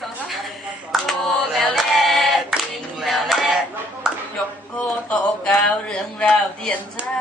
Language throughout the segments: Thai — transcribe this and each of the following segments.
สองสามถูกแล้วและจริงแล้วแลยกโคโตกาวเรื่องราวเทียนซา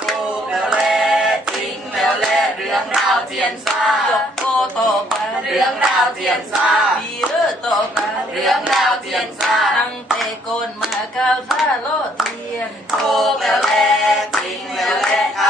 ถูกแล้วและจริงแล้วแลเรื่องราวเทียนซ่ายกโคโตกาวเรื่องราวเทียนซ่าบีเออโตกาวเรื่องราวเทียนซ่าตั้งแต่โกนมาข้าวซาโลเทียนถูกแล้วและจริงแล้วแหละข้าวซ่าโลดเทียน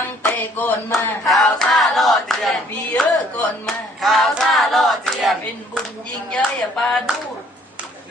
ตั้งแต่โกนมาข้าวซ่าโลดเทียนบีเออโกนมาข้าวซ่าโลดเทียนเป็นบุญยิ่งใหญ่อะปานู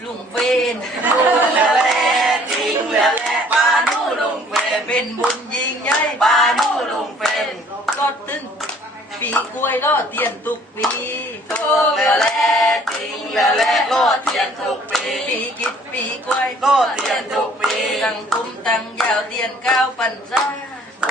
ลุงเฟนถูกแล้วแหละจริงแล้วแหละปานูลุงเฟนเป็นบุญยิ่งใหญ่ปานูลุงเฟนก็ตึงปีกล้วยล่อเทียนทุกปีถูกแล้วแหละจริงแล้วแหละโลดเทียนทุกปีปีกิดปีกล้วยโลดเทียนทุกปีตั้งกุมตั้งยาวเทียนก้าวปันซ่า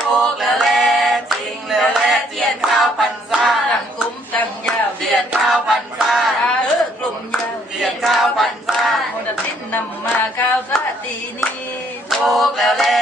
ถูกแล้วแหละจริงแล้วแหละเทียนข้าวพรรษาตั้งกุมตั้งยาวเทียนข้าวพรรษาเออกลุ่มยาวเทียนข้าวพรรษาคนทิ้นนำมาข้าวซาตีนี้ถูกแล้วแหละ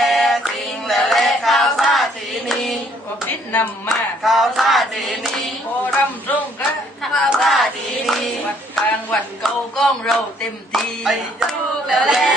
จริงแล้วแหละข้าวซาสีนี้คนทิ้นนำมาข้าวซาสีนี้โอรำรงกะข้าวซาสีนี้วัดกลางวัดเก่าก้องเราเต็มทีไอ้ถูกแล้วแหละ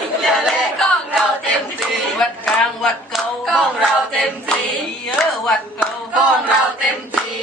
จริงแล้วแหละก้อง เราเต็มที่วัดกลางวัดเก่าก้องเราเต็มที่เออวัดเก่าก้องเราเต็มที่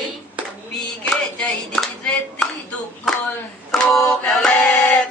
ปีเก๋ใจดีเศรษฐีทุกคนถูกแล้วแล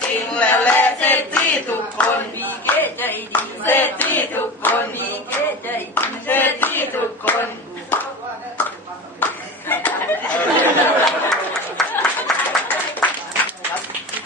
จริงแล้วแลเศรษฐีทุกคนปีเก๋ใจดีเศรษฐีทุกคนปีเก๋ใจดีเศรษฐีทุกคน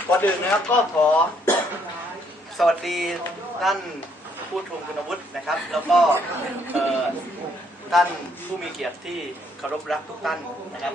ก่อนอื่นนะครับก็ขอสวัสดีท่าน ผู้ทรงคุณวุฒินะครับ แล้วก็ท่านผู้มีเกียรติที่เคารพรักทุกท่านนะครับ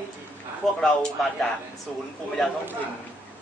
พวกเรามาจากศูนย์ภูมิปัญญาท้องถิ่น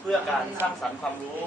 เพื่อการสร้างสรรค์ความรู้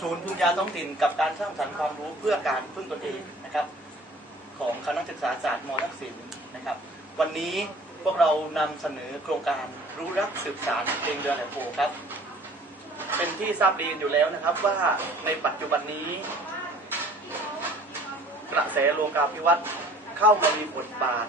ศูนย์ภูมิปัญญาท้องถิ่นกับการสร้างสรรค์ความรู้เพื่อการพึ่งตนเองนะครับ ของคณะศึกษาศาสตร์มทักษิณนะครับ วันนี้พวกเรานำเสนอโครงการรู้รักสืบสารเพลงเรือนแหลมโพครับ เป็นที่ทราบดีอยู่แล้วนะครับว่าในปัจจุบันนี้ กระแสโลกาภิวัตน์เข้ามามีบทบาท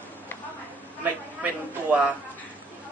ในเป็นตัว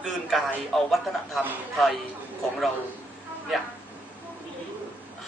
กืนกายเอาวัฒนธรรมไทยของเราเนี่ย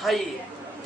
ให้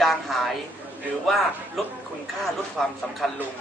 จางหายหรือว่าลดคุณค่าลดความสำคัญลง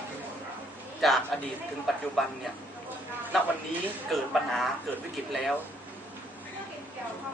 จากอดีตถึงปัจจุบันเนี่ยณวันนี้เกิดปัญหาเกิดวิกฤตแล้ว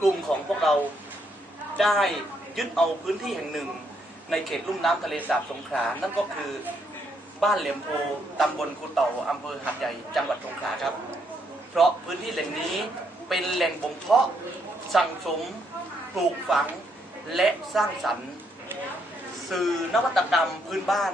กลุ่มของพวกเราได้ยึดเอาพื้นที่แห่งหนึ่ง ในเขตลุ่มน้ำทะเลสาบสงขลานั่นก็คือ บ้านเหลี่ยมโพตำบลคูเต่าอำเภอหัดใหญ่จังหวัดสงขลาครับ เพราะพื้นที่แหล่งนี้เป็นแหล่งบ่มเพาะสั่งสมปลูกฝังและสร้างสรรค์ สื่อนวัตกรรมพื้นบ้าน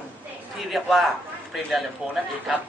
ที่เรียกว่าเพลงแดนเหลียมโพนั่นเองครับ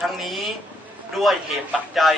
ทั้งนี้ด้วยเหตุปัจจัย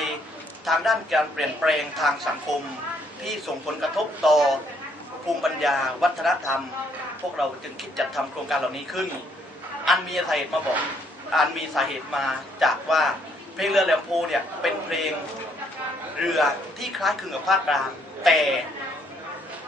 ทางด้านการเปลี่ยนแปลงทางสังคมที่ส่งผลกระทบต่อภูมิปัญญาวัฒนธรรม พวกเราจึงคิดจัดทำโครงการเหล่านี้ขึ้น อันมีสาเหตุมาบอก อันมีสาเหตุมาจากว่าเพลงเรือแหลมโพเนี่ยเป็นเพลงเรือที่คล้ายคลึงกับภาคกลาง แต่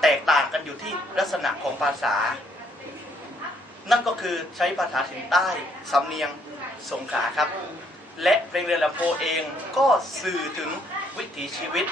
แตกต่างกันอยู่ที่ลักษณะของภาษา นั่นก็คือใช้ภาษาถิ่นใต้สำเนียงสงขลาครับ และเพลงเรือลำโพเองก็สื่อถึงวิถีชีวิต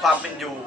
ความเป็นอยู่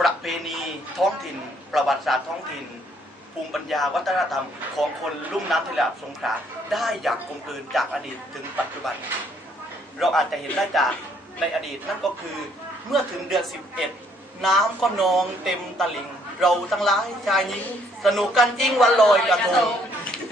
ประเพณีท้องถิ่น ประวัติศาสตร์ท้องถิ่น ภูมิปัญญาวัฒนธรรมของคนลุ่มน้ำทะเลสงขลาได้อย่างกลมกลืนจากอดีตถึงปัจจุบัน เราอาจจะเห็นได้จากในอดีตนั่นก็คือเมื่อถึงเดือน 11 น้ำก็นองเต็มตลิ่ง เราทั้งหลายชายหญิงสนุกกันจริงวันลอยกระทง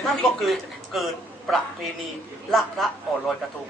นั่นก็คือเกิดประเพณีลากพระอ่อนลอยกระทง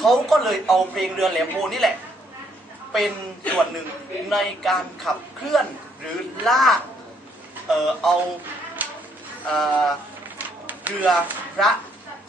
เขาก็เลยเอาเพลงเรือแหลมโพนี่แหละ เป็นส่วนหนึ่งในการขับเคลื่อนหรือลาก เอ่อเอาเออเรือพระ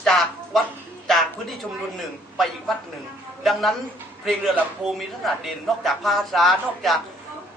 จากวัดจากพื้นที่ชุมชนหนึ่งไปอีกวัดหนึ่ง ดังนั้นเพลงเรือลำโพมีลักษณะเด่นนอกจากภาษานอกจาก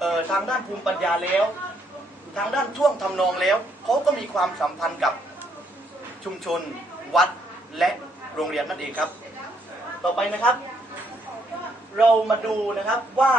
เอ่อทางด้านภูมิปัญญาแล้ว ทางด้านท่วงทำนองแล้วเขาก็มีความสัมพันธ์กับชุมชน วัดและโรงเรียนนั่นเองครับ ต่อไปนะครับ เรามาดูนะครับว่า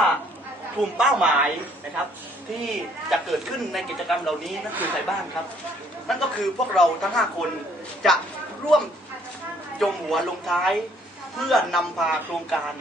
กลุ่มเป้าหมายนะครับ ที่จะเกิดขึ้นในกิจกรรมเหล่านี้นั่นคือใครบ้างครับ นั่นก็คือพวกเราทั้ง 5 คนจะร่วมจมหัวลงท้าย เพื่อนำพาโครงการ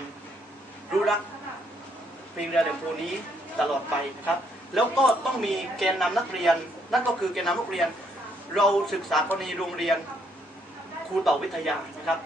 รู้รักเพลงเรือแหลมโพนี้ตลอดไปนะครับ แล้วก็ต้องมีแกนนำนักเรียน นั่นก็คือแกนนำนักเรียน เราศึกษากรณีโรงเรียนครูต่อวิทยานะครับ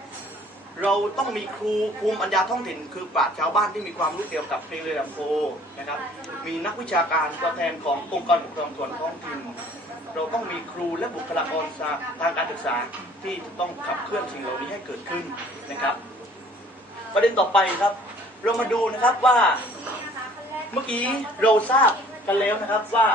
เราต้องมีครูภูมิปัญญาท้องถิ่น คือปราชญ์ชาวบ้านที่มีความรู้เกี่ยวกับเพลงเรือลำโพงนะครับมีนักวิชาการตัวแทนขององค์กรปกครองส่วนท้องถิ่นเราต้องมีครูและบุคลากรทางการศึกษาที่ต้องขับเคลื่อนสิ่งเหล่านี้ให้เกิดขึ้นนะครับ ประเด็นต่อไปครับ เรามาดูนะครับว่าเมื่อกี้เราทราบกันแล้วนะครับว่า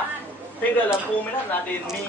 เพลงเรือลำโพงไม่นานาเดนมี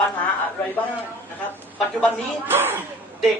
ปัญหาอะไรบ้างนะครับ ปัจจุบันนี้เด็ก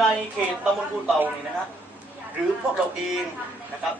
ในเขตตำบลภูเตานี่นะครับหรือพวกเราเองนะครับ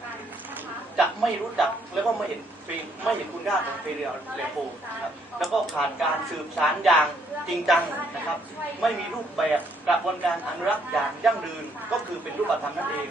จะไม่รู้จักแล้วก็ไม่เห็นเพลงไม่เห็นคุณค่าของเพลงเรือแหลโพนะครับแล้วก็ขาดการสืบสานอย่างจริงจังนะครับ ไม่มีรูปแบบกระบวนการอนุรักษ์อย่างยั่งยืนก็คือเป็นรูปธรรมนั่นเอง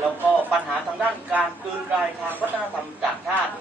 แล้วก็ปัญหาทางด้านการกลืนกลายทางวัฒนธรรมจากชาติ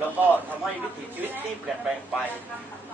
แล้วก็ทำให้วิถีชีวิตที่เปลี่ยนแปลงไป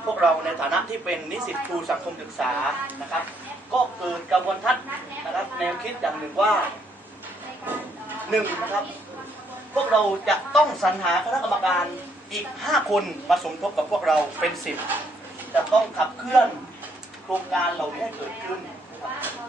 พวกเราในฐานะที่เป็นนิสิตครูสังคมศึกษานะครับ ก็เกิดกระบวนทัศน์นะครับแนวคิดอย่างหนึ่งว่าหนึ่งนะครับพวกเราจะต้องสรรหาคณะกรรมการอีก 5 คนมาสมทบกับพวกเราเป็น10จะต้องขับเคลื่อนโครงการเหล่านี้ให้เกิดขึ้น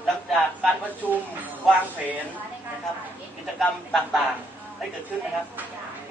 หลังจากการประชุมวางแผนนะครับกิจกรรมต่างๆ ให้เกิดขึ้นนะครับ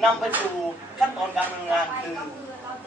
นำไปสู่ขั้นตอนการดำเนินงานคือ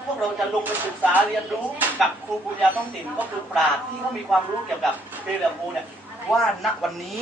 พวกเราจะลงไปศึกษาเรียนรู้กับครูปุญญาท้องถิ่นก็คือปราชญ์ที่เขามีความรู้เกี่ยวกับเพลเรือลำพูเนี่ยว่าณวันนี้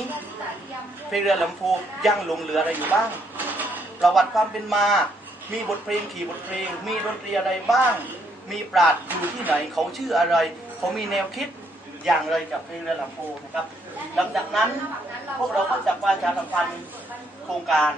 เพลเรือลำพูยังหลงเหลืออะไรอยู่บ้าง ประวัติความเป็นมา มีบทเพลงขี่บทเพลง มีดนตรีอะไรบ้าง มีปราดอยู่ที่ไหนเขาชื่ออะไร เขามีแนวคิดอย่างไรกับเพลงเรือลำโพงนะครับหลังจากนั้นพวกเราก็จะประชาสัมพันธ์โครงการ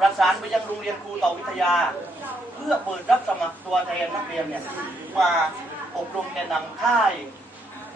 ประสานไปยังโรงเรียนครูต่าวิทยา เพื่อเปิดรับสมัครตัวแทนนักเรียนเนี่ยมาอบรมแนะนำค่าย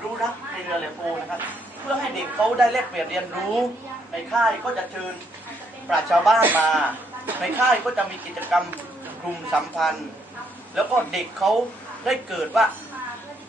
รู้รักในเรือแหลโพนะครับ เพื่อให้เด็กเขาได้แลกเปลี่ยนเรียนรู้ ในค่ายก็จะเชิญปราชชาวบ้านมา ในค่ายก็จะมีกิจกรรมกลุ่มสัมพันธ์ แล้วก็เด็กเขาได้เกิดว่า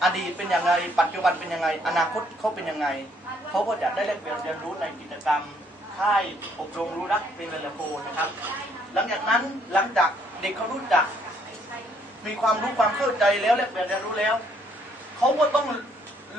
อดีตเป็นยังไง ปัจจุบันเป็นยังไง อนาคตเขาเป็นยังไง เขาก็จะได้แลกเปลี่ยนเรียนรู้ในกิจกรรม ค่ายอบรมรู้รักเป็นเรือแหลมโพนะครับ หลังจากนั้นหลังจากเด็กเขารู้จัก มีความรู้ความเข้าใจแล้วแลกเปลี่ยนเรียนรู้แล้วเขาก็ต้อง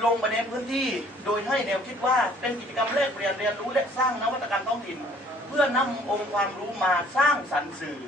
ลงไปในพื้นที่โดยให้แนวคิดว่าเป็นกิจกรรมแลกเปลี่ยนเรียนรู้และสร้างนวัตกรรมท้องถิ่น เพื่อนำองค์ความรู้มาสร้างสรรค์สื่อ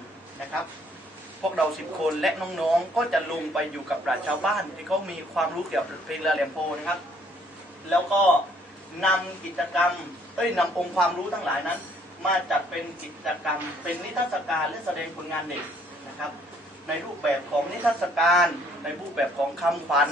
นะครับพวกเราสิบคนและน้องๆ ก็จะลงไปอยู่กับปราชชาวบ้านที่เขามีความรู้เกี่ยวกับเพลงเรือแหลมโพนะครับ แล้วก็นำกิจกรรม เอ้ยนำองค์ความรู้ทั้งหลายนั้น มาจัดเป็นกิจกรรม เป็นนิทรรศการและแสดงผลงานเด็กนะครับ ในรูปแบบของนิทรรศการ ในรูปแบบของคำขวัญ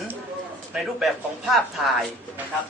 ในรูปแบบของภาพถ่ายนะครับ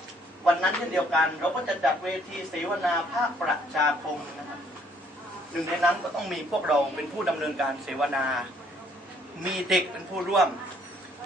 วันนั้นเช่นเดียวกัน เราก็จะจัดเวทีเสวนาภาคประชาคมนะครับหนึ่งในนั้นก็ต้องมีพวกเราเป็นผู้ดำเนินการเสวนา มีเด็กเป็นผู้ร่วม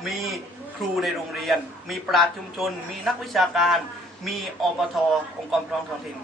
มีครูในโรงเรียน มีปราชญ์ชุมชน มีนักวิชาการ มีอบทองค์กรปกครองท้องถิ่น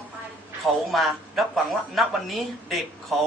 เขามารับฟังว่าณวันนี้เด็กเขา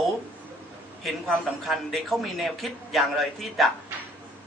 เห็นความสำคัญ เด็กเขามีแนวคิดอย่างไรที่จะ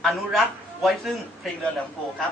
อนุรักษ์ไว้ซึ่งเพลงเรือแหลมโพครับ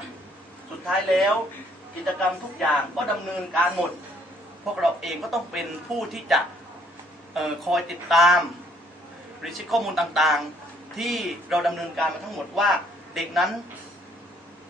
สุดท้ายแล้วกิจกรรมทุกอย่างก็ดำเนินการหมด พวกเราเองก็ต้องเป็นผู้ที่จะออคอยติดตามรีชิข้อมูลต่างๆ ที่เราดำเนินการมาทั้งหมดว่าเด็กนั้น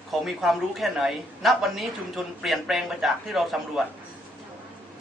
เขามีความรู้แค่ไหน ณ วันนี้ชุมชนเปลี่ยนแปลงไปจากที่เราสำรวจ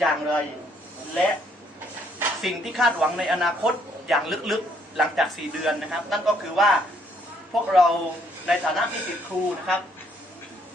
อย่างไร และสิ่งที่คาดหวังในอนาคตอย่างลึกๆหลังจาก 4 เดือนนะครับ นั่นก็คือว่าพวกเราในฐานะนิสิตครูนะครับ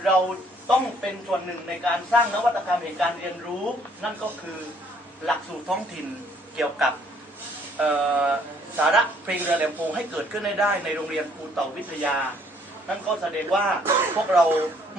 เราต้องเป็นส่วนหนึ่งในการสร้างนวัตกรรมแห่งการเรียนรู้ นั่นก็คือหลักสูตรท้องถิ่นเกี่ยวกับสาระเพลงเรือแหลมโพงให้เกิดขึ้นได้ได้ในโรงเรียนครูเต่าวิทยา นั่นก็แสดงว่าพวกเรา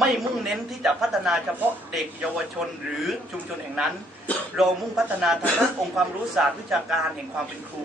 ไม่มุ่งเน้นที่จะพัฒนาเฉพาะเด็กเยาวชนหรือชุมชนแห่งนั้น เรามุ่งพัฒนาทางด้านองค์ความรู้ศาสตร์วิชาการแห่งความเป็นครู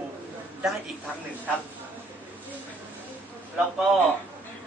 ได้อีกทางหนึ่งครับ แล้วก็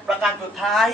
ประการสุดท้าย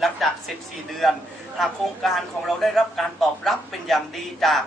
หลังจากเสร็จ4เดือนหากโครงการของเราได้รับการตอบรับเป็นอย่างดีจาก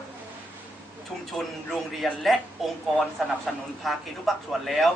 ชุมชนโรงเรียนและองค์กรสนับสนุนภาคีทุกภาคส่วนแล้ว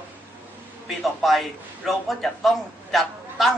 ปีต่อไปเราก็จะต้องจัดตั้ง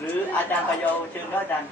หรืออาจารย์พะเยาเชิญครับอาจารย์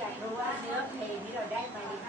อยากรู้ว่าเนื้อเพลงที่เราได้ไปไป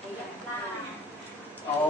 ไปอย่างไรอ๋อ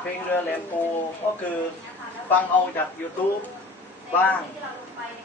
เพลงเรือแหลมโพก็คือฟังเอาจาก YouTube บ้าง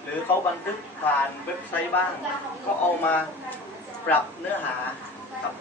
หรือเขาบันทึกผ่านเว็บไซต์บ้าง ก็เอามาปรับเนื้อหาครับ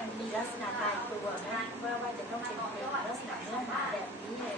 มันมีลักษณะตายตัวนะว่าว่าจะต้องเป็นเพลงลักษณะเนื้อหาแบบนี้เลย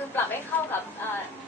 คือปรับให้เข้ากับ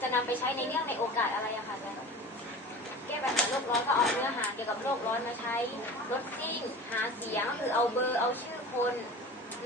จะนำไปใช้ในเรื่องในโอกาสอะไรอะคะอาจารย์แก้ปัญหาโลกร้อนก็เอาเนื้อหาเกี่ยวกับโลกร้อนมาใช้รถซิ่งหาเสียงก็คือเอาเบอร์เอาชื่อคน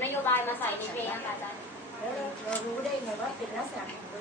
นโยบายมาใส่ในเพลงอะค่ะอาจารย์แล้วเรารู้ได้ไงว่าเป็นลักษณะของเพ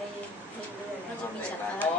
ลงเพลงเรือมันจะมีฉันทะอ๋อ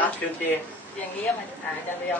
อะเชิญเจอย่างนี้มันอาจารย์เรียว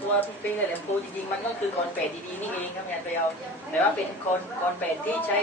ตัวเพลงแหลมพูจริงๆมันก็คือคอนเปดดีๆนี่เองครับอาจารย์เรียวแต่ว่าเป็นคนคอนเปดที่ใช้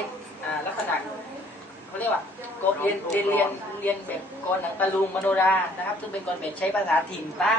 ลักษณะ เขาเรียกว่ากเรียนเรียนเรียนเรียนแบบกรหนังตะลุงมโนรานะครับ ซึ่งเป็นคอนเปดใช้ภาษาถิ่นใต้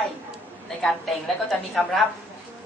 ในการแต่งแล้วก็จะมีคำรับ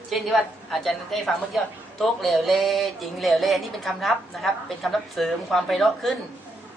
เช่นที่ว่าอาจารย์ได้ฟังเมื่อกี้ว่าโทกเหลวเล่จิงเหลวเล่นี่เป็นคำรับนะครับ เป็นคำรับเสริมความไพเราะขึ้น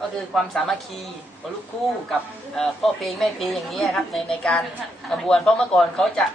ก็คือความสามัคคีของลูกคู่กับพ่อเพลงแม่เพลงอย่างนี้ครับในในการกระบวนเพราะเมื่อก่อนเขาจะ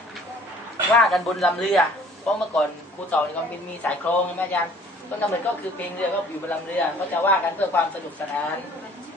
ว่ากันบนลำเรือ เพราะเมื่อก่อนครูต่อเนี่ยมันมีสายโครงใช่ไหมอาจารย์ ต้นกำเนิดก็คือเพลงเรือก็อยู่บนลำเรือเขาจะว่ากันเพื่อความสนุกสนาน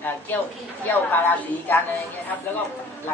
อ่าเกี่ยวเกี่ยวปาราสีกันอะไรเงี้ยครับ แล้วก็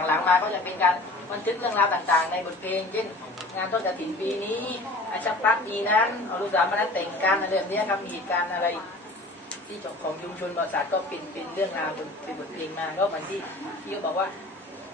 หลังๆมาก็จะเป็นการบันทึกเรื่องราวต่างๆ ในบทเพลงเช่นงานต้นกระถิ่นปีนี้อาชักพักดีนั้นเอาลูกสาวมานั้นแต่งกันอะไรแบบนี้ครับมีการอะไรที่ของชุมชนบริษัทก็เป็นเป็นเรื่องราวเป็นบทเพลงมาก็เหมือนที่ที่เขาบอกว่า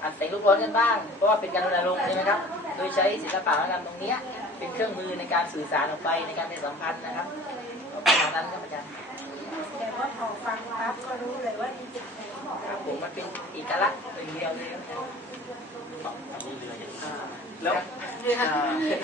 อัดแต่งลูกร้อนกันบ้าง เพราะว่าเป็นการรณรงค์ใช่ไหมครับ โดยใช้ศิลปะวัฒนธรรมตรงนี้เป็นเครื่องมือในการสื่อสารออกไปในการเป็นสัมพันธ์นะครับ นั้นครับอาจารย์แต่ว่าพอฟังปั๊บก็รู้เลยว่านี่เป็นเพลงครับผมมันเป็นเอกลักษณ์เป็นเดียวเลยครับอ่าแล้วอ่า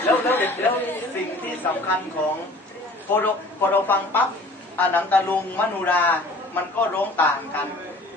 แล้วแล้วแล้วสิ่งที่สำคัญของพอเราพอเราฟังปั๊บอ่าหนังตะลุงมโนุรา มันก็ร้องต่างกัน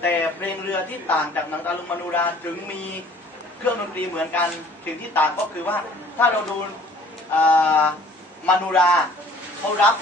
แต่เพลงเรือที่ต่างจากหนังตะลุงมโนุราถึงมีเครื่องดนตรีเหมือนกันสิ่งที่ต่างก็คือว่าถ้าเราดูอ่ามโนุราเขารับ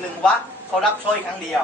หนึ่งวักเขารับสร้อยครั้งเดียว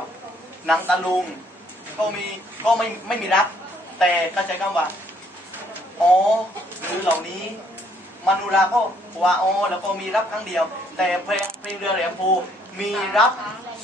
หนังตะลุงก็มีก็ไม่ไม่มีรับแต่ก็ใช้คำว่าอ๋อหรือเหล่านี้มนุราก็ว่าอ๋อแล้วก็มีรับครั้งเดียว แต่เพลงเพลงเรือแหลมภูมีรับ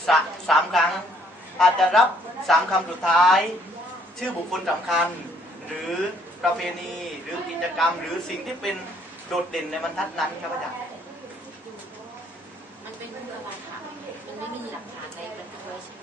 สะสามครั้ง อาจจะรับสามคำสุดท้าย ชื่อบุคคลสำคัญ หรือประเพณีหรือกิจกรรม หรือสิ่งที่เป็นโดดเด่นในบรรทัดนั้นครับอาจารย์มันเป็นมุกประวัติค่ะมัน ไม่มีหลักฐานในบันทึกไว้ใช่ไหม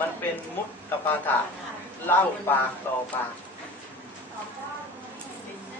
มันเป็นมุตตปาฐะเล่าปากต่อปาก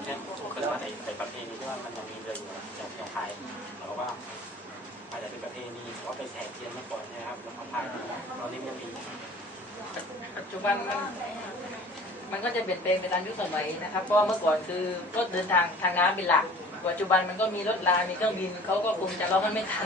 เนี่ยเขาเรียกว่าในในประเพณีที่ว่ามันยังมีเรืออยู่อย่างอย่างไทยเราก็ว่าอาจจะเป็นประเพณีว่าเป็นแห่เทียนเมื่อก่อนใช่ไหมครับแล้วเขาพายเรานี่มันมีปัจจุบันมันมันก็จะเปลี่ยนแปลงไปตามยุคสมัยนะครับเพราะว่าเมื่อก่อนคือรถเดินทางทางน้ำเป็นหลัก ปัจจุบันมันก็มีรถรางมีเครื่องบินเขาก็คงจะร้องกันไม่ทัน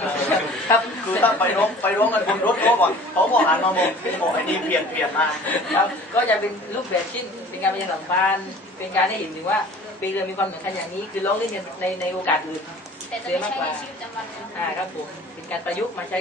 ครับคือถ้าไปร้องไปร้องกันบนรถเขาก่อนเขาบอกหันมามองบอกไอ้นี่เพี้ยนเพี้ยนมากครับ ก็จะเป็นรูปแบบที่เป็นการประชาสัมพันธ์เป็นการให้เห็นถึงว่าปีเรือมีความสำคัญอย่างนี้ คือร้องเล่นในในโอกาสอื่นแต่จะไม่ใช้ในชีวิตประจำวันอ่าครับผมเป็นการประยุกต์มาใช้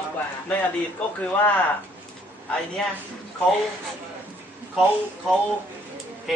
มากกว่า ในอดีตก็คือว่าไอเนี้ยเขาเขาเขา เฮ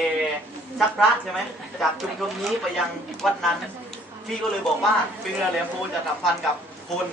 ชักพระใช่ไหมจากชุมชนนี้ไปยังวัดนั้น พี่ก็เลยบอกว่าเป็นเรือแหลมโพจะสัมพันธ์กับคน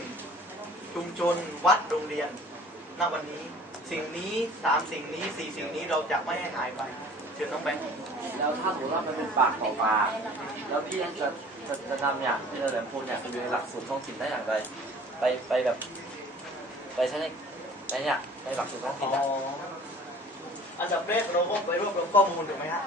ชุมชนวัดโรงเรียนณวันนี้ สิ่งนี้สามสิ่งนี้สี่สิ่งนี้เราจะไม่ให้หายไปเชิญน้องแบงค์แล้วถ้าสมมติว่ามันเป็นปากต่อปากแล้วพี่จะจะจะนำอย่างที่เราแหลมพูนเนี่ยไปอยู่ในหลักสูตรท้องถิ่นได้อย่างไร ไปไปแบบ ไปใช้ในในเนี่ยในหลักสูตรท้องถิ่นอะ อันดับแรกเราก็ไปรวบรวมข้อมูลถูกไหมฮะ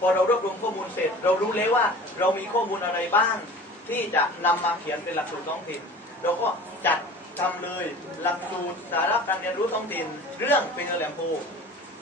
พอเรารวบรวมข้อมูลเสร็จ เรารู้แล้วว่าเรามีข้อมูลอะไรบ้าง ที่จะนำมาเขียนเป็นหลักสูตรท้องถิ่น เราก็จัดทำเลยหลักสูตรสาระการเรียนรู้ท้องถิ่น เรื่องเป็นแหลมโพ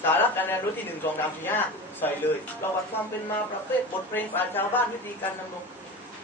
สาระการเรียนรู้ที่หนึ่งสองสามสี่ห้าใส่เลยประวัติความเป็นมาประเภทบทเพลงปราชญ์ชาวบ้านวิธีการดำรง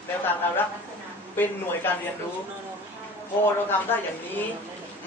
แนวทางการรักเป็นหน่วยการเรียนรู้พอเราทำได้อย่างนี้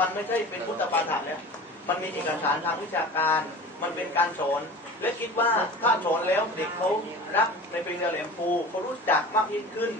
มันไม่ใช่เป็นพุทธปาฐานแล้ว มันมีเอกสารทางวิชาการ มันเป็นการสอนและคิดว่าถ้าสอนแล้วเด็กเขารักในเพลงเรือแหลมพูเขารู้จักมากยิ่งขึ้น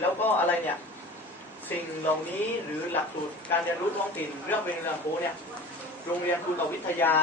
แล้วก็อะไรเนี่ยสิ่งเหล่านี้หรือหลักสูตรการเรียนรู้ท้องถิ่นเรื่องเพลงเรือแหลมพูเนี่ยโรงเรียนครูตวิทยา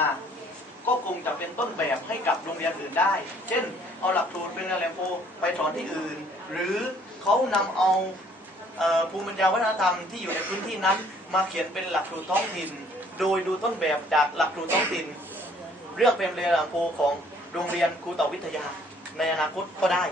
ก็คงจะเป็นต้นแบบให้กับโรงเรียนอื่นได้ เช่น เอาหลักสูตรเพลงเรือแหลมพูไปสอนที่อื่น หรือเขานำเอาเอ่อภูมิปัญญาวัฒนธรรมที่อยู่ในพื้นที่นั้น มาเขียนเป็นหลักสูตรท้องถิ่น โดยดูต้นแบบจากหลักสูตรท้องถิ่นเรื่องเพลงเรือแหลมพูของโรงเรียนครูตวิทยา ในอนาคตก็ได้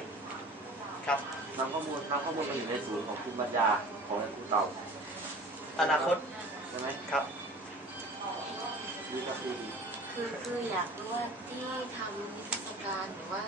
ครับนำข้อมูลนำข้อมูลมาอยู่ในศูนย์ของภูมิปัญญาของแหลมพูเต่าอนาคตใช่ไหมครับดีครับดีดีคือคืออยากรู้ว่าที่ทำนิทรรศการหรือว่า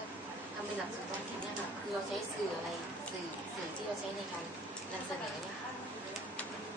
ทำเป็นหลักสูตรท้องถิ่นเนี่ยค่ะคือเราใช้สื่ออะไรสื่อสื่อที่เราใช้ในการนำเสนอเนี่ยค่ะ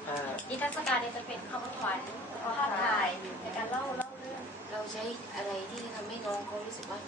เอ่อ นิทรรศการเนี่ยจะเป็นคำขวัญภาพถ่ายในการเล่าเล่าเรื่องเราใช้อะไรที่ทำให้น้องเขารู้สึกว่า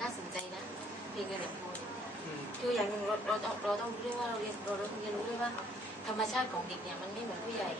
น่าสนใจนะเพลงเงินเหรียญทองเนี่ยอืมคืออย่างหนึ่งเราเราต้องเราต้องรู้ด้วยว่าเราเรียนเราต้องเรียนรู้ด้วยว่า ธรรมชาติของเด็กเนี่ยมันไม่เหมือนผู้ใหญ่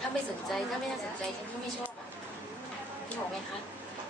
ถ้าไม่สนใจถ้าไม่น่าสนใจฉันก็ไม่ชอบอะที่บอกไหมคะ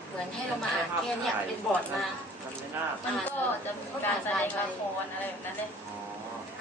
เหมือนให้เรามาอ่านแค่เนี่ยเป็นบอร์ดมามันก็จะมีการแสดงละครอะไรแบบนั้นเลย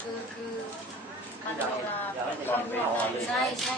คือคือ การเวลาอยากให้ก่อนไปอ๋อเลยใช่ใช่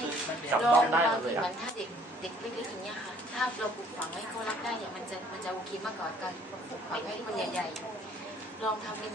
จับลต้อองงได้บางเลทียเหมือะอนถ้าเด็กเด็กเล็กๆอย่างเงี้ยค่ะ ถ้าเราปลูกฝังให้เขารักได้เนี่ยมันจะมันจะโอเคมากกว่าการปลูกฝังให้คนใหญ่ๆลองทำเป็น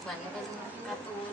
เหมือนเป็นการ์ตูน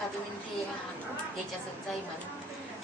การ์ตูนเป็นเพลงอะค่ะเด็กจะสนใจเหมือน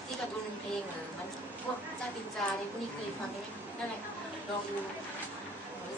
ที่การ์ตูนเป็นเพลงหรือมันพวกจ้าตินจาอะไรพวกนี้เคยฟังไหมนั่นแหละลองดูผมรู้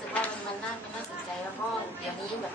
สึกว่ามันมันน่ามันน่าสนใจแล้วก็เดี๋ยวนี้แบบ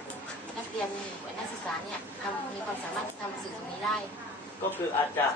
นักเรียนหรือนักศึกษาเนี่ยทำมีความสามารถทำสื่อตรงนี้ได้ ก็คืออาจจะ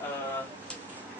เอ่อ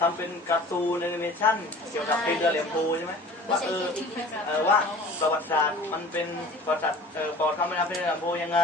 ทำเป็นการ์ตูนแอนิเมชั่นเกี่ยวกับเพลงเรือแหลมโพใช่ไหมไม่ว่าใช่เออแค่เด็กที่นักศึกษาเออว่าประวัติศาสตร์มันเป็นประวัติศาสตร์เอ่อปอดคำบรรณาเพลงเรือแหลมโพยังไง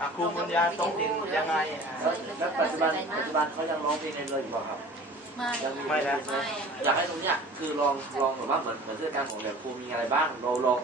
อะครูปัญญาท้องถิ่นยังไงอะแล้วแล้วปัจจุบันปัจจุบันเขายังร้องเพลงในเรืออยู่เปล่าครับ ไม่ยังมีไม่นะใช่ไหมอยากให้ตรงเนี้ยคือลองลองแบบว่าเหมือนเหมือนเทศกาลของแหลมพูมีอะไรบ้างเราลอง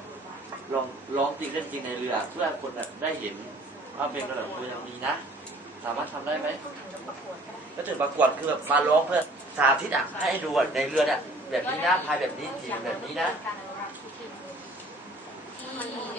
ลองร้องจริงเล่นจริงในเรือ เพื่อคนแบบได้เห็นว่าเพลงแหลมพูยังมีนะ สามารถทำได้ไหมก็ถึงประกวดคือแบบมาร้องเพื่อสาธิตอะให้ดูอะในเรือเนี่ยแบบนี้นะพายแบบนี้จีบแบบนี้นะที่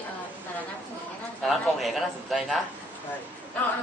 เอ่อแต่ละนักหนีนะแต่ละกองแหก็น่าสนใจนะใช่เราเรา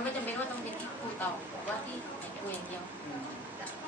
ไม่จำเป็นว่าต้องเป็นที่ครูต่อหรือว่าที่ครูอย่างเดียวอืม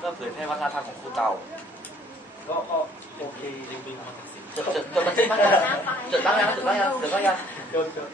ก็เผยแพร่วัฒนธรรมของครูเต่าก็ก็โอเคจดจดจดบันทึกบ้างยังจดบ้างยังจดบ้างยังจดบ้างยังจนจน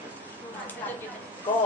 ก็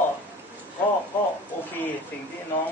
ก็ก็โอเคสิ่งที่น้อง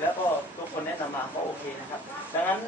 แล้วก็ทุกคนแนะนำมาก็โอเคนะครับ ดังนั้น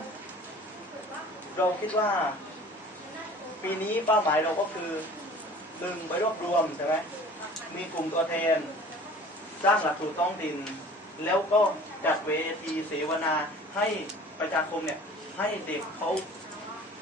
เราคิดว่า ปีนี้เป้าหมายเราก็คือหนึ่งไปรวบรวมใช่ไหมมีกลุ่มตัวแทน สร้างหลักสูตรท้องถิ่นแล้วก็จัดเวทีเสวนาให้ประชาคมเนี่ยให้เด็กเขา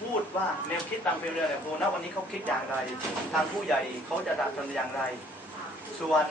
พูดว่าแนวคิดตามเพลเรือแต่โพนะวันนี้เขาคิดอย่างไร ทางผู้ใหญ่เขาจะดัดทำอย่างไร ส่วน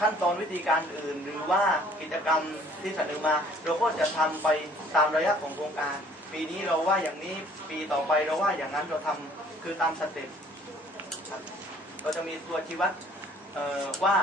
ขั้นตอนวิธีการอื่น หรือว่ากิจกรรมที่เสนอมา เราก็จะทำไปตามระยะของโครงการ ปีนี้เราว่าอย่างนี้ปีต่อไปเราว่าอย่างนั้นเราทำคือตามสเต็ปเราจะมีตัวชี้วัดว่า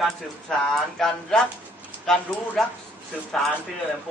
การสืบสารการรักการรู้รักสืบสารพิเรแลมโพ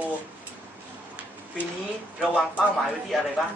ปีนี้เราวางเป้าหมายไว้ที่อะไรบ้าง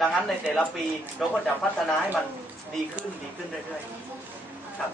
ดังนั้นในแต่ละปีเราก็จะพัฒนาให้มันดีขึ้นดีขึ้นเรื่อยๆครับ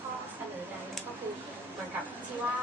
ข้อเสนออย่างหนึงก็คือเหมือนกับที่ว่า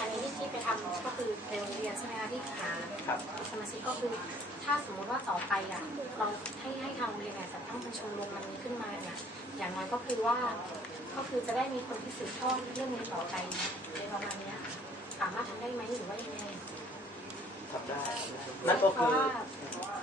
อันนี้ที่ไปทำก็คือในโรงเรียนใช่ไหมคะที่หาครับสมาชิกก็คือ ถ้าสมมติว่าต่อไปอะเราให้ให้ทางโรงเรียนเนี่ยจัดตั้งเป็นชมรมมันนี้ขึ้นมาเนี่ยอย่างน้อยก็คือว่าก็คือจะได้มีคนที่สืบทอดเรื่องนี้ต่อไปในประมาณเนี้ยค่ะสามารถทำได้ไหมหรือว่ายังไงทำได้นั่นก็เพคืราะอ ว่า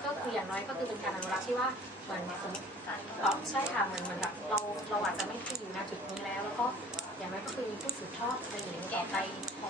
ก็คืออย่างน้อยก็คือเป็นการอนุรักษ์ที่ว่าเหมือนสมมติเอ่อใช่ค่ะเหมือนเหมือนแบบเราเราอาจจะไม่ได้อยู่ณจุดนี้แล้ว แล้วก็อย่างน้อยก็คือมีผู้สืบทอดในอย่างนี้ต่อไป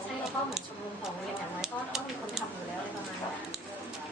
ใช่แล้วก็เหมือนชมรมของโรงเรียนอย่างน้อยก็ต้องมีคนทำอยู่แล้วอะไรประมาณนี้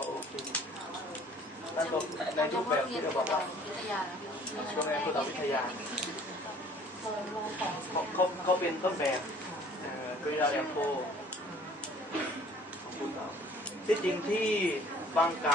ก็โอเคนั่นก็ในรูปแบบที่เราบอกว่าวิทยาโรงเรียนพุทธวิทยาเขาเขาเขาเป็นต้นแบบคือเราแอมโพของคุณเราที่จริงที่บางก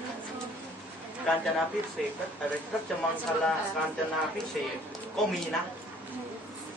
ำการจนาพิเศษอะไรรัชมังคลาการจนาพิเศษก็มีนะ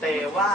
แต่ว่า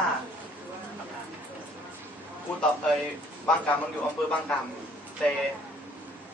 กูตอบเอยบางกำมันอยู่อำเภอบางกำแต่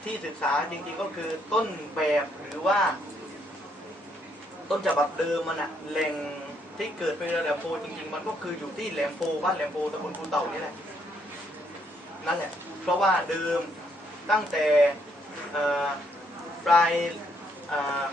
ที่ศึกษาจริงๆก็คือต้นแบบหรือว่า ต้นฉบับเดิมมันอะแหล่งที่เกิดเป็นแหลมโพจริง ๆ มันก็คืออยู่ที่แหลมโพบ้านแหลมโพตำบลภูเต่านี่แหละนั่นแหละ เพราะว่าเดิมตั้งแต่ปลาย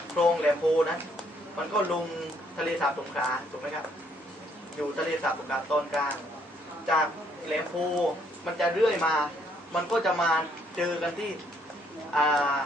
โครงแหลมโพนะมันก็ลงทะเลสาบสงขลาถูกไหมครับ อยู่ทะเลสาบสงขลาตอนกลาง จากแหลมโพมันจะเรื่อยมา มันก็จะมาเจอกันที่ อ่า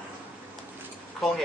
คลองเห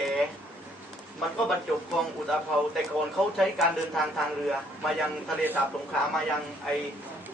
มันก็บรรจบคลองอุตภเปาแต่ก่อนเขาใช้การเดินทางทางเรือ มายังทะเลสาบสงขลามายังไอ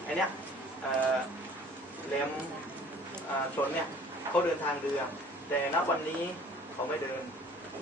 ไอเนี้ยเอ่อแหลมเอ่อสนเนี่ยเขาเดินทางเรือ แต่ณวันนี้เขาไม่เดิน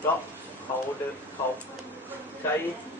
เพราะเขาเดินเขาใช้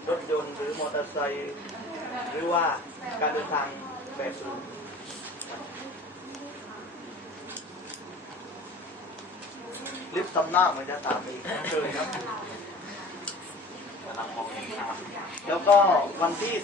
รถยนต์หรือมอเตอร์ไซค์หรือว่าการเดินทางแบบอื่น ลิฟต์ทำหน้าเหมือนจะตามอีกเชิญครับ แล้วก็วันที่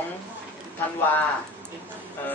12 ธันวา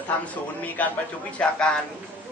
ทางศูนย์มีการประชุมวิชาการ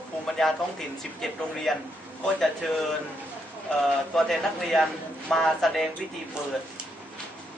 ภูมิปัญญาท้องถิ่น 17 โรงเรียน ก็จะเชิญตัวแทนนักเรียนมาแสดงวิธีเปิด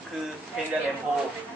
คือเพลงเรือแหลมโพ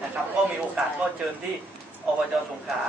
นะครับ ก็มีโอกาสก็เชิญที่อบจสงขลา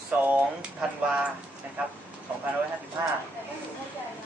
12 ธันวานะครับ 2555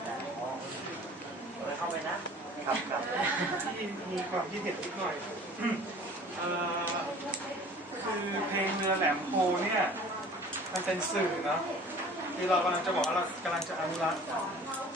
เข้าไปนะครับครับที่มีความคิดเห็นนิดหน่อยคือเพลงเรือแหลมโพเนี่ยมันเป็นสื่อเนาะคือเรากำลังจะบอกว่าเรากำลังจะอนุรักษ์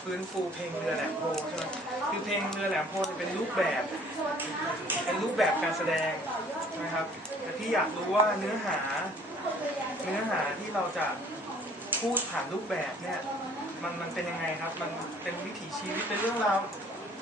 ฟื้นฟูเพลงเรือแหลมโพใช่ไหมคือเพลงเรือแหลมโพนี่เป็นรูปแบบ เป็นรูปแบบการแสดงนะครับ แต่พี่อยากรู้ว่าเนื้อหา เนื้อหาที่เราจะพูดผ่านรูปแบบเนี่ย มันมันเป็นยังไงครับ มันเป็นวิถีชีวิตเป็นเรื่องราว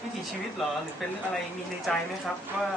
วิถีชีวิตเหรอหรือเป็นเรื่องอะไรมีในใจไหมครับ ว่า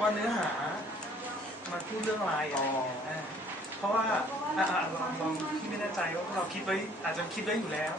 ว่าเนื้อหามันพูดเรื่องอะไรอะไรอย่างเงี้ยอ่าเพราะว่าอะอะลองลองพี่ไม่แน่ใจว่าเราคิดไว้อาจจะคิดไว้อยู่แล้ว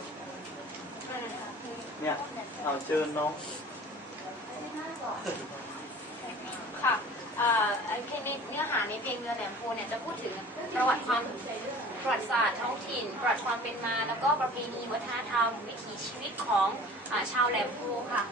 เนี่ยเอาเชิญน้องค่ะเอ่อไอ้เพลงในเนื้อหาในเพลงเรือแหลมโพเนี่ยจะพูดถึงประวัติความ ประวัติศาสตร์ท้องถิ่น ประวัติความเป็นมา แล้วก็ประเพณีวัฒนธรรม วิถีชีวิตของอาชาวแหลมโพค่ะ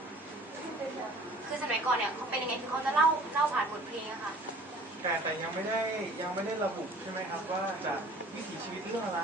คือสมัยก่อนเนี่ยเขาเป็นยังไงคือเขาจะเล่าเล่าผ่านบทเพลงอะค่ะแต่แต่ยังไม่ได้ยังไม่ได้ระบุใช่ไหมครับว่าจะวิถีชีวิตเรื่องอะไร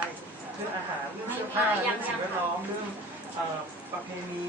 เรื่องอาหารเรื่องเสื้อผ้าไม่ยัเรื่องงสิ่งยังแวดล้อมเรื่องเอ่อประเพณี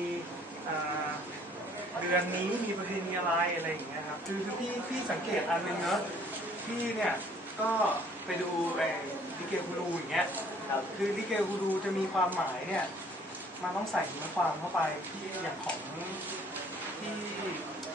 เอ่อเดือนนี้มีประเพณีอะไรอะไรอย่างเงี้ยครับคือคือพี่พี่สังเกตอันหนึงเนอะพี่เนี่ยก็ไปดูไอ้ ลิเกกูรูอย่างเงี้ยครับคือลิเกกูรูจะมีความหมายเนี่ยมันต้องใส่เนื้อความเข้าไปที่อย่างของที่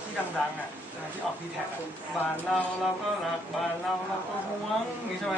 ที่ดังๆอะเวลาที่ออกทีแท็กบ้านเราเราก็รักบ้านเราเราก็ห่วงอย่างนี้ใช่ไหม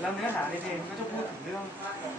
แล้วเนื้อหาในเพลงก็จะพูดถึงเรื่อง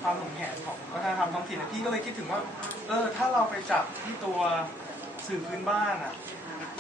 ความหึงแหนของวัฒนธรรมท้องถิ่นแล้วพี่ก็เลยคิดถึงว่าเออถ้าเราไปจับที่ตัวสื่อพื้นบ้านอะ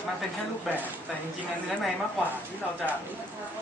มันเป็นแค่รูปแบบ แต่จริงๆอันเนื้อในมากกว่าที่เราจะ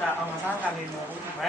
จะเอามาสร้างการเรียนรู้ถูกไหม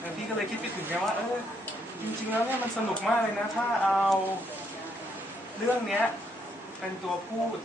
แล้วพี่ก็เลยคิดไปถึงไงว่าเออจริงๆแล้วเนี่ยมันสนุกมากเลยนะ ถ้าเอาเรื่องเนี้ยเป็นตัวพูด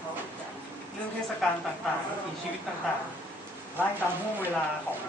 เรื่องเทศกาลต่างๆวิถีชีวิตต่างๆไล่ตามห่วงเวลาของ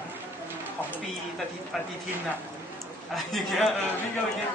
ของปีปฏิปฏิทินอะอะไรอย่างเงี้ยเออพี่ก็เลยคิด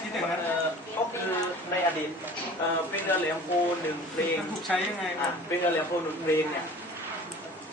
คิดอย่างนั้นเอ่อก็คือในอดีตเอ่อเป็นเรือแหลมโพหนึ่งเพลงมันถูกใช้ยังไงอะบ้างเป็นเรือแหลมโพหนึ่งเพลงเนี่ย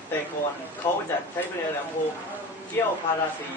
แต่ก่อนเขาจะใช้เป็นเรือแหลมโพเที่ยวพาราสี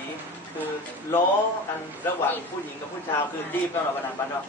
คือล้อกันระหว่างผู้หญิงกับผู้ชายคือจีบกันหรอประดับบันเรา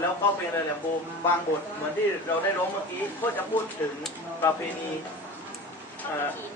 แล้วก็เป็นเรือแหลมโพบางบทเหมือนที่เราได้ร้องเมื่อกี้ก็จะพูดถึงประเพณี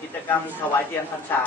กิจกรรมถวายเทียนพรรษา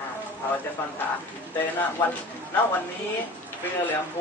อ่ายเราจะฟังขาแต่ณวันณวันนี้เป็นเรือแหลมโพ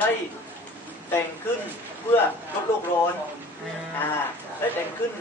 ได้แต่งขึ้นเพื่อลดโลกร้อนอ่าได้แต่งขึ้น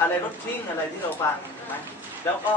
อะไรรถซิ่งอะไรที่เราฟังไหมแล้วก็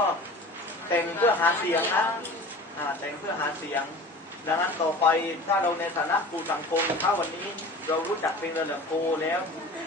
แต่งเพื่อหาเสียงนะแต่งเพื่อหาเสียง ดังนั้นต่อไปถ้าเราในฐานะครูสังคมถ้าวันนี้เรารู้จักเพลงเรือแหลมโพแล้ว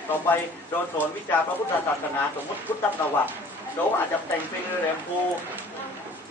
ต่อไปเราสอนวิชาพระพุทธศาสนาสมมติพุทธประวัติเราอาจจะแต่งเพลงเรือแหลมโพ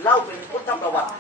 เล่าเป็นพุทธประวัติ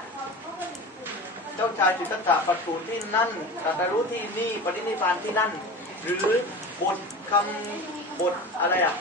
เจ้าชายสิทธัตถะประสูติที่นั่นตรัสรู้ที่นี่ปรินิพานที่นั่น หรือบทคำบทอะไรอะ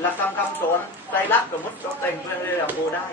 หลักคำคำสอนไตรลักษณ์สมมติเราแต่งเพลงเรือโบได้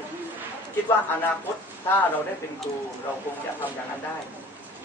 คิดว่าอนาคตถ้าเราได้เป็นครูเราคงจะทำอย่างนั้นได้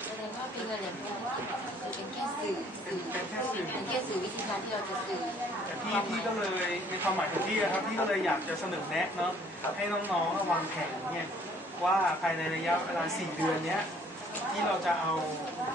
แสดงว่าปีเงินเหรียญเป็นแค่สื่อเป็นแค่สื่อเป็นแค่สื่อวิธีการที่เราจะสื่อแต่พี่พี่ก็เลยในความหมายของพี่นะครับพี่ก็เลยอยากจะเสนอแนะเนาะให้น้องๆวางแผนเนี่ยว่าภายในระยะเวลา4เดือนเนี้ยที่เราจะเอา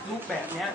รูปแบบเนี้ย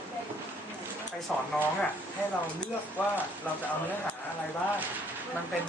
ไปสอนน้องอะให้เราเลือกว่าเราจะเอาเนื้อหาอะไรบ้างมันเป็น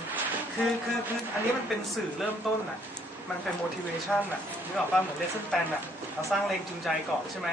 คือคือคืออันนี้มันเป็นสื่อเริ่มต้นอะ มันเป็น motivation อะนึกออกป่ะเหมือน lesson plan อะเราสร้างแรงจูงใจก่อนใช่ไหม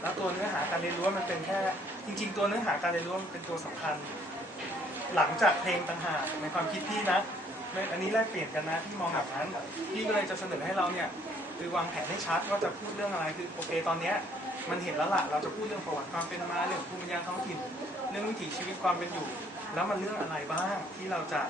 แล้วตัวเนื้อหาการเรียนรู้มันเป็นแค่จริง ๆ ตัวเนื้อหาการเรียนรู้มันเป็นตัวสำคัญ หลังจากเพลงต่างหากในความคิดพี่นะอันนี้แลกเปลี่ยนกันนะพี่มองแบบนั้นพี่ก็เลยจะเสนอให้เราเนี่ยคือวางแผนให้ชัดว่าจะพูดเรื่องอะไรคือโอเคตอนเนี้ยมันเห็นแล้วล่ะเราจะพูดเรื่องประวัติความเป็นมาเรื่องภูมิปัญญาท้องถิ่น เรื่องวิถีชีวิตความเป็นอยู่ แล้วมันเรื่องอะไรบ้างที่เราจะ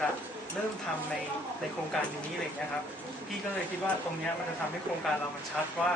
จะ เริ่มทำในในโครงการนี้อะไรอย่างเงี้ยครับพี่ก็เลยคิดว่าตรงเนี้ยมันจะทำให้โครงการเรามันชัดว่า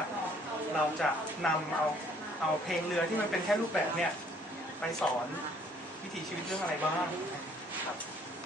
เราจะนำเอาเอาเพลงเรือที่มันเป็นแค่รูปแบบเนี่ยไปสอนวิถีชีวิตเรื่องอะไรบ้างครับ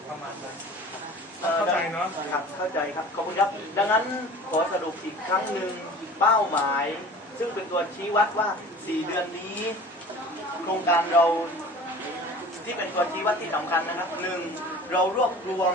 ประมาณนั้นเข้าใจเนาะครับเข้าใจครับขอบคุณครับ ดังนั้นขอสรุปอีกครั้งหนึ่งเป้าหมาย ซึ่งเป็นตัวชี้วัดว่า 4 เดือนนี้ โครงการเราที่เป็นตัวชี้วัดที่สำคัญนะครับหนึ่งเรารวบรวม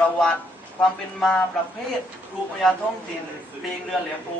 ประวัติความเป็นมาประเภทรูปพยาท้องถิ่นเพลงเรือเหลียงปู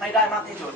ให้ได้มากที่สุด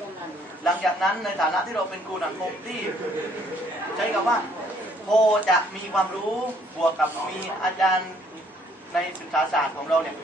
หลังจากนั้นในฐานะที่เราเป็นครูสังคมที่ ใช้คำว่าโพจะมีความรู้บวกกับมีอาจารย์ในศึกษาศาสตร์ของเราเนี่ย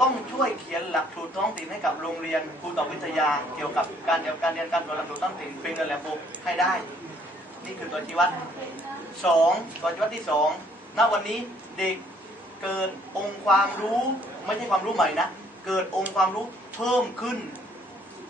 ต้องช่วยเขียนหลักสูตรท้องถิ่นให้กับโรงเรียนครูต่อวิทยา เกี่ยวกับการเรียนการเรียนการสอนหลักสูตรท้องถิ่นเป็นเงินแหลมโพให้ได้ นี่คือตัวชี้วัดสองตัวชี้วัดที่สองณวันนี้เด็ก เกิดองค์ความรู้ ไม่ใช่ความรู้ใหม่นะเกิดองค์ความรู้เพิ่มขึ้น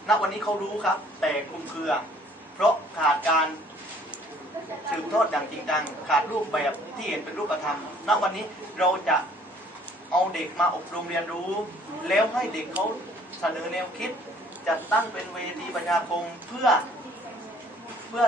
ณวันนี้เขารู้ครับ แต่คลุมเครือ เพราะขาดการสืบทอดอย่างจริงจังขาดรูปแบบที่เห็นเป็นรูปธรรมณวันนี้เราจะเอาเด็กมาอบรมเรียนรู้ แล้วให้เด็กเขาเสนอแนวคิดจัดตั้งเป็นเวทีประชาคมเพื่อเพื่อ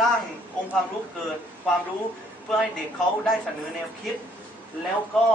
สร้างองค์ความรู้เกิดความรู้เพื่อให้เด็กเขาได้เสนอแนวคิด แล้วก็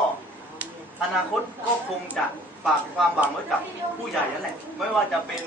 อนาคตก็คงจะฝากความหวังไว้กับผู้ใหญ่นั่นแหละ ไม่ว่าจะเป็น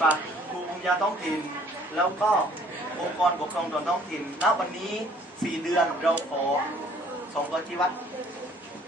ฝากครูภูมิยาท้องถิ่น แล้วก็องค์กรปกครองส่วนท้องถิ่นณวันนี้ 4 เดือนเราขอสองตัวชี้วัด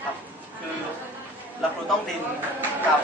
ครับ คือหลักสูตรท้องถิ่นกับ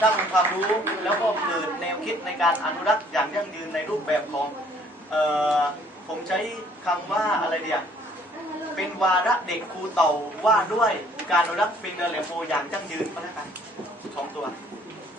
สร้างองค์ความรู้แล้วก็เกิดแนวคิดในการอนุรักษ์อย่างยั่งยืนในรูปแบบของ เอ่อ ผมใช้คำว่าอะไรเดีย เป็นวาระเด็กครูเต่าว่าด้วยการอนุรักษ์เพลงเรือแหลมโพอย่างยั่งยืนก็แล้วกันสองตัว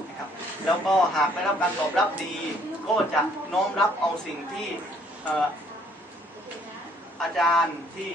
นะครับแล้วก็หากได้รับการตอบรับดี ก็จะน้อมรับเอาสิ่งที่เอ่ออาจารย์ที่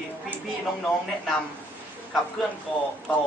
พี่ๆน้องๆแนะนำขับเคลื่อนก่อต่อ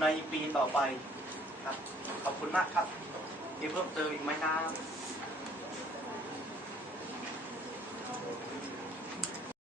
ในปีต่อไปครับขอบคุณมากครับมีเพิ่มเติมอีกไหมครับ